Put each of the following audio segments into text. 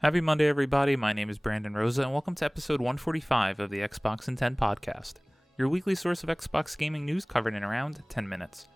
Happy Monday, everybody. My name is Brandon Rosa, and welcome to episode 145 of the Xbox in 10 podcast, your weekly source of Xbox gaming news covered in around 10 minutes.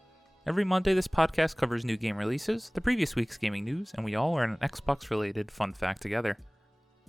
Every Monday, this podcast covers new game releases, the previous week's gaming news, and we all learn an Xbox related fun fact together.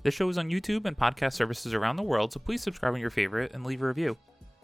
This show is on YouTube and podcast services around the world, so please subscribe on your favorite and leave a review.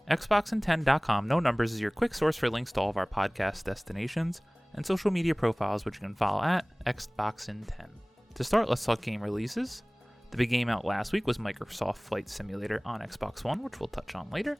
Xboxin10.com, no numbers, is your quick source for links to all of our podcast destinations and social media profiles, which you can follow at Xboxin10. To start, let's talk game releases. The big game out last week was Microsoft Flight Simulator on Xbox One, which we'll touch on later.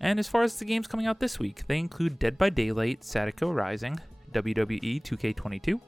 And as far as the games coming out this week, they include Dead by Daylight, Sadako Rising, WWE 2K22,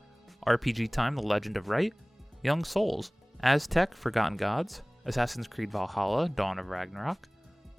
RPG Time The Legend of Wright, Young Souls, Aztec Forgotten Gods, Assassin's Creed Valhalla Dawn of Ragnarok,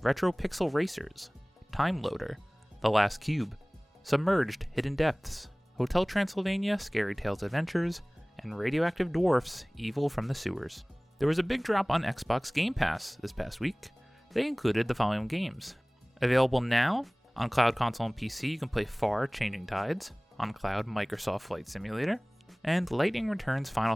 Retro Pixel Racers, Time Loader, The Last Cube, Submerged Hidden Depths, Hotel Transylvania Scary Tales Adventures, and Radioactive Dwarfs Evil from the Sewers. There was a big drop on Xbox Game Pass this past week. They included the following games. Available now on Cloud Console and PC, you can play Far Changing Tides, on Cloud Microsoft Flight Simulator, and Lightning Returns Final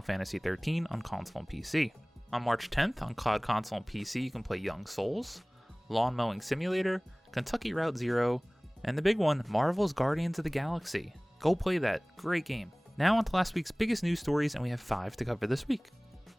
Fantasy XIII on console and PC. On March 10th, on Cloud Console and PC, you can play Young Souls, Lawn Mowing Simulator, Kentucky Route Zero, and the big one, Marvel's Guardians of the Galaxy. Go play that. Great game. Now on to last week's biggest news stories, and we have five to cover this week.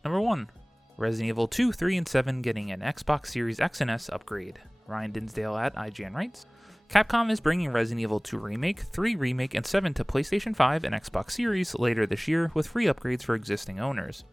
Number 1. Resident Evil 2, 3, and 7 getting an Xbox Series X and S upgrade. Ryan Dinsdale at IGN writes Capcom is bringing Resident Evil 2 Remake, 3 Remake, and 7 to PlayStation 5 and Xbox Series later this year with free upgrades for existing owners.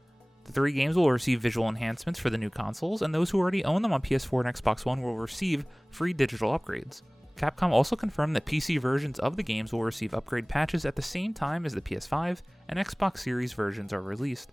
The three games will receive visual enhancements for the new consoles, and those who already own them on PS4 and Xbox One will receive free digital upgrades. Capcom also confirmed that PC versions of the games will receive upgrade patches at the same time as the PS5 and Xbox Series versions are released.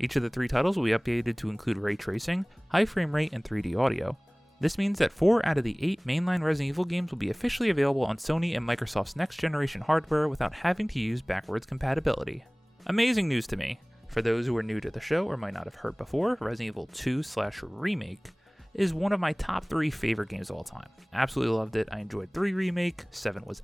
Each of the three titles will be updated to include ray tracing, high frame rate, and 3D audio. This means that four out of the eight mainline Resident Evil games will be officially available on Sony and Microsoft's next generation hardware without having to use backwards compatibility. Amazing news to me. For those who are new to the show or might not have heard before, Resident Evil 2 slash Remake is one of my top three favorite games of all time. Absolutely loved it. I enjoyed 3 Remake, 7 was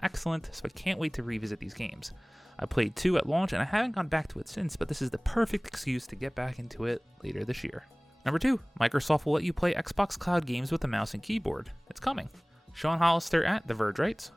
excellent, so I can't wait to revisit these games. I played 2 at launch and I haven't gone back to it since, but this is the perfect excuse to get back into it later this year. Number 2, Microsoft will let you play Xbox Cloud games with a mouse and keyboard. It's coming. Sean Hollister at The Verge writes,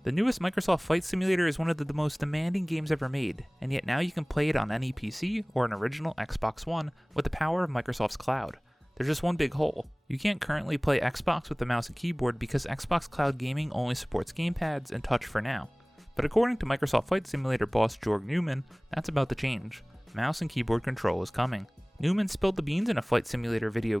the newest Microsoft Flight Simulator is one of the, the, most demanding games ever made, and yet now you can play it on any PC or an original Xbox One with the power of Microsoft's cloud. There's just one big hole. You can't currently play Xbox with the mouse and keyboard because Xbox Cloud Gaming only supports gamepads and touch for now. But according to Microsoft Flight Simulator boss Jorg Neumann, that's about to change. Mouse and keyboard control is coming. Neumann spilled the beans in a flight simulator video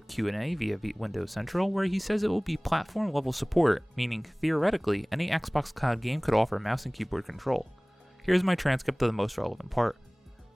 Q&A via Windows Central where he says it will be platform level support, meaning theoretically any Xbox Cloud game could offer mouse and keyboard control. Here's my transcript of the most relevant part.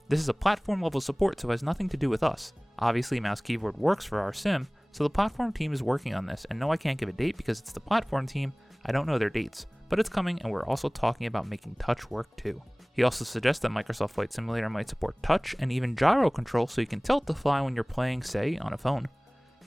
This is a platform level support so it has nothing to do with us. Obviously, mouse keyboard works for our sim, so the platform team is working on this. And no, I can't give a date because it's the platform team. I don't know their dates, but it's coming, and we're also talking about making touch work too. He also suggests that Microsoft Flight Simulator might support touch and even gyro control so you can tilt the fly when you're playing, say, on a phone.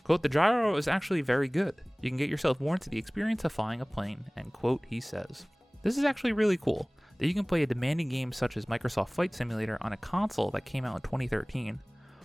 Quote, the gyro is actually very good. You can get yourself more into the experience of flying a plane, end quote, he says. This is actually really cool, that you can play a demanding game such as Microsoft Flight Simulator on a console that came out in 2013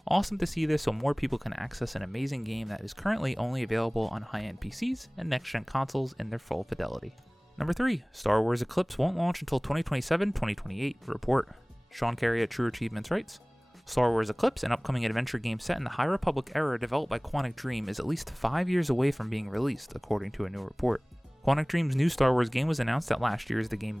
Awesome to see this so more people can access an amazing game that is currently only available on high end PCs and next gen consoles in their full fidelity. Number 3, Star Wars Eclipse won't launch until 2027 2028. Report. Sean Carey at True Achievements writes Star Wars Eclipse, an upcoming adventure game set in the High Republic era developed by Quantic Dream, is at least five years away from being released, according to a new report. Quantic Dream's new Star Wars game was announced at last year's The Game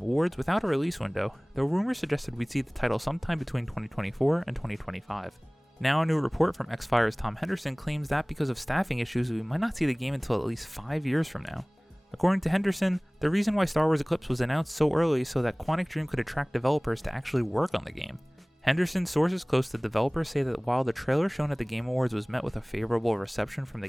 Awards without a release window, though rumors suggested we'd see the title sometime between 2024 and 2025. Now, a new report from Xfire's Tom Henderson claims that because of staffing issues, we might not see the game until at least five years from now. According to Henderson, the reason why Star Wars Eclipse was announced so early so that Quantic Dream could attract developers to actually work on the game. Henderson's sources close to developers say that while the trailer shown at the Game Awards was met with a favorable reception from the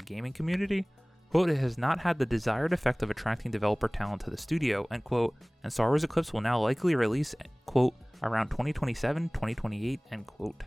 gaming community, quote, it has not had the desired effect of attracting developer talent to the studio, end quote, and Star Wars Eclipse will now likely release, quote, around 2027, 2028, end quote.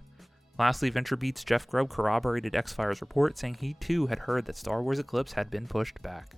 Lastly, VentureBeat's Jeff Grubb corroborated Xfire's report, saying he too had heard that Star Wars Eclipse had been pushed back.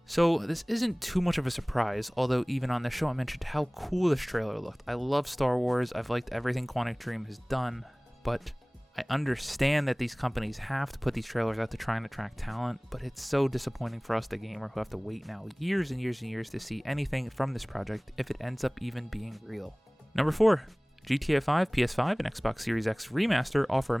So, this isn't too much of a surprise, although even on the show I mentioned how cool this trailer looked. I love Star Wars, I've liked everything Quantic Dream has done, but I understand that these companies have to put these trailers out to try and attract talent, but it's so disappointing for us, the gamer, who have to wait now years and years and years to see anything from this project if it ends up even being real. Number 4. GTA 5, PS5, and Xbox Series X Remaster offer a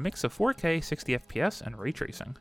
mix of 4K, 60 FPS, and ray tracing.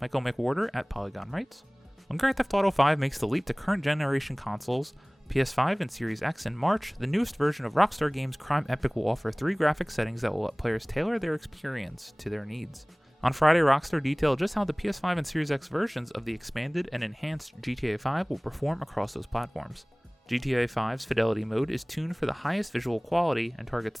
Michael McWhertor at Polygon writes When Grand Theft Auto 5 makes the leap to current generation consoles, PS5 and Series X in March, the newest version of Rockstar Games' Crime Epic will offer three graphic settings that will let players tailor their experience to their needs. On Friday, Rockstar detailed just how the PS5 and Series X versions of the expanded and enhanced GTA 5 will perform across those platforms. GTA 5's Fidelity mode is tuned for the highest visual quality and targets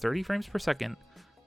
30 frames per second.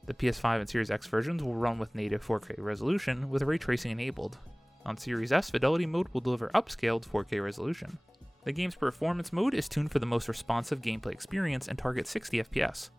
The PS5 and Series X versions will run with native 4K resolution with ray tracing enabled. On Series S, Fidelity mode will deliver upscaled 4K resolution. The game's performance mode is tuned for the most responsive gameplay experience and targets 60 FPS.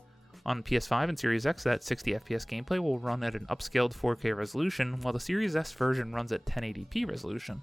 On PS5 and Series X, that 60 FPS gameplay will run at an upscaled 4K resolution, while the Series S version runs at 1080p resolution.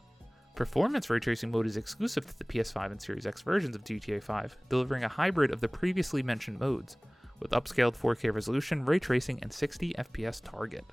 Performance ray tracing mode is exclusive to the PS5 and Series X versions of GTA 5, delivering a hybrid of the previously mentioned modes, with upscaled 4K resolution, ray tracing, and 60 FPS target.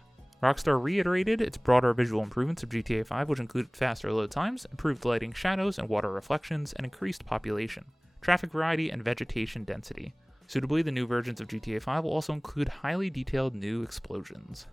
Rockstar reiterated its broader visual improvements of GTA 5, which included faster load times, improved lighting, shadows, and water reflections, and increased population, traffic variety, and vegetation density. Suitably, the new versions of GTA 5 will also include highly detailed new explosions.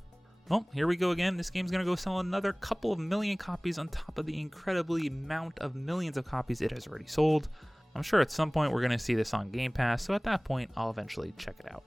Well, here we go again. This game's gonna go sell another couple of million copies on top of the incredibly amount of millions of copies it has already sold. I'm sure at some point we're gonna see this on Game Pass, so at that point I'll eventually check it out.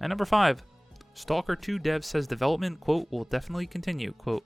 At number 5, Stalker 2 dev says development, quote, will definitely continue, quote,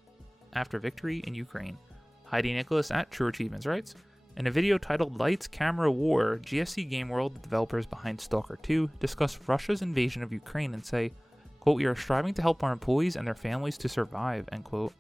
after victory in Ukraine. Heidi Nicholas at True Achievements writes, in a video titled Lights, Camera, War, GSC Game World, the developers behind Stalker 2, discuss Russia's invasion of Ukraine and say, quote, we are striving to help our employees and their families to survive, end quote.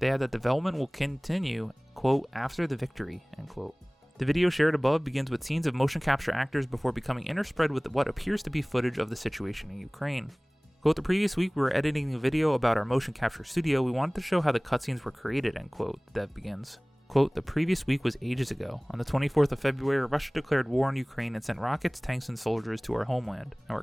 They add that development will continue, quote, after the victory, end quote. The video shared above begins with scenes of motion capture actors before becoming interspread with what appears to be footage of the situation in Ukraine. Quote, the previous week we were editing a video about our motion capture studio. We wanted to show how the cutscenes were created, end quote, the dev begins. Quote, the previous week was ages ago. On the 24th of February, Russia declared war on Ukraine and sent rockets, tanks, and soldiers to our homeland. Our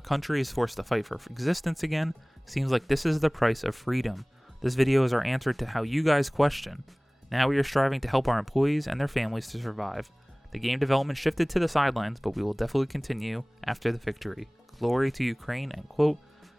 country is forced to fight for existence again. Seems like this is the price of freedom. This video is our answer to how you guys question. Now we are striving to help our employees and their families to survive. The game development shifted to the sidelines, but we will definitely continue after the victory. Glory to Ukraine, end quote.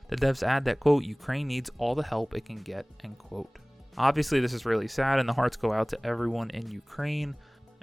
The devs add that, quote, Ukraine needs all the help it can get, end quote. Obviously, this is really sad, and the hearts go out to everyone in Ukraine.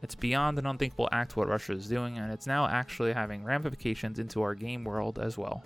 It's beyond an unthinkable act what Russia is doing, and it's now actually having ramifications into our game world as well.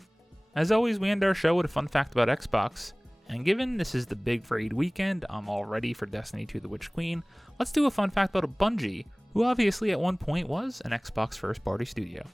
As always, we end our show with a fun fact about Xbox. And given this is the big raid weekend, I'm all ready for Destiny 2 The Witch Queen. Let's do a fun fact about Bungie, who obviously at one point was an Xbox first party studio.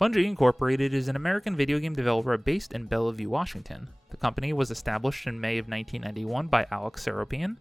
Bungie Incorporated is an American video game developer based in Bellevue, Washington. The company was established in May of 1991 by Alex Seropian,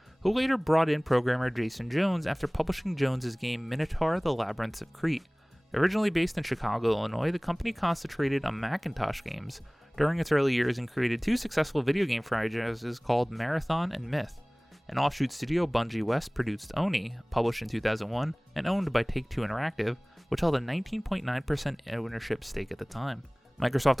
who later brought in programmer Jason Jones after publishing Jones's game Minotaur: The Labyrinths of Crete. Originally based in Chicago, Illinois, the company concentrated on Macintosh games during its early years and created two successful video game franchises called Marathon and Myth. An offshoot studio, Bungie West, produced Oni, published in 2001 and owned by Take Two Interactive, which held a 19.9% ownership stake at the time. Microsoft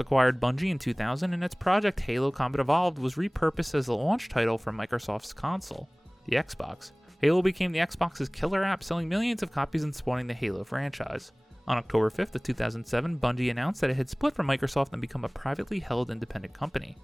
acquired Bungie in 2000, and its project Halo Combat Evolved was repurposed as the launch title for Microsoft's console, the Xbox. Halo became the Xbox's killer app, selling millions of copies and spawning the Halo franchise. On October 5th of 2007, Bungie announced that it had split from Microsoft and become a privately held independent company.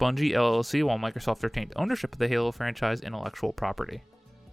Bungie LLC, while Microsoft retained ownership of the Halo franchise intellectual property.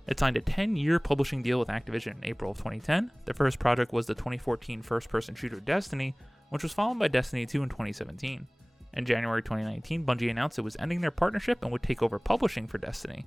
It signed a 10 year publishing deal with Activision in April of 2010. The first project was the 2014 first person shooter Destiny, which was followed by Destiny 2 in 2017. In January 2019, Bungie announced it was ending their partnership and would take over publishing for Destiny.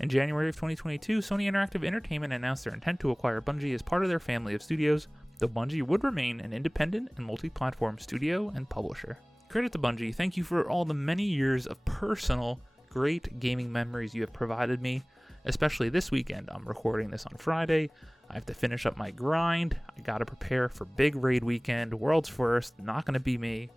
In January of 2022, Sony Interactive Entertainment announced their intent to acquire Bungie as part of their family of studios, though Bungie would remain an independent and multi platform studio and publisher. Credit to Bungie, thank you for all the many years of personal, great gaming memories you have provided me especially this weekend. I'm recording this on Friday. I have to finish up my grind. I got to prepare for big raid weekend, world's first. Not going to be me,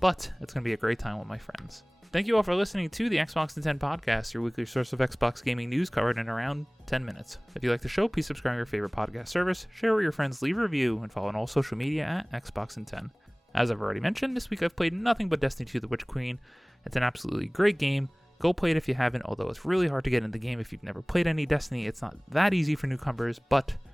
but it's going to be a great time with my friends. Thank you all for listening to the Xbox in 10 podcast, your weekly source of Xbox gaming news covered in around 10 minutes. If you like the show, please subscribe to your favorite podcast service, share with your friends, leave a review, and follow on all social media at Xbox in 10. As I've already mentioned, this week I've played nothing but Destiny 2 The Witch Queen. It's an absolutely great game Go play it if you haven't, although it's really hard to get in the game if you've never played any Destiny. It's not that easy for newcomers, but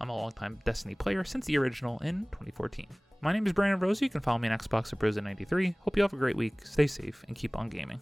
I'm a longtime Destiny player since the original in 2014. My name is Brandon Rose. You can follow me on Xbox at Brosa93. Hope you have a great week, stay safe, and keep on gaming.